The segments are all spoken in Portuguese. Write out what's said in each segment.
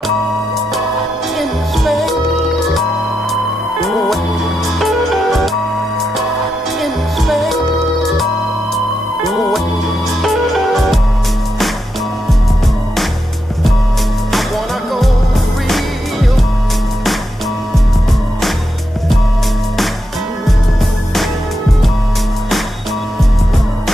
Oh.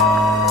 Música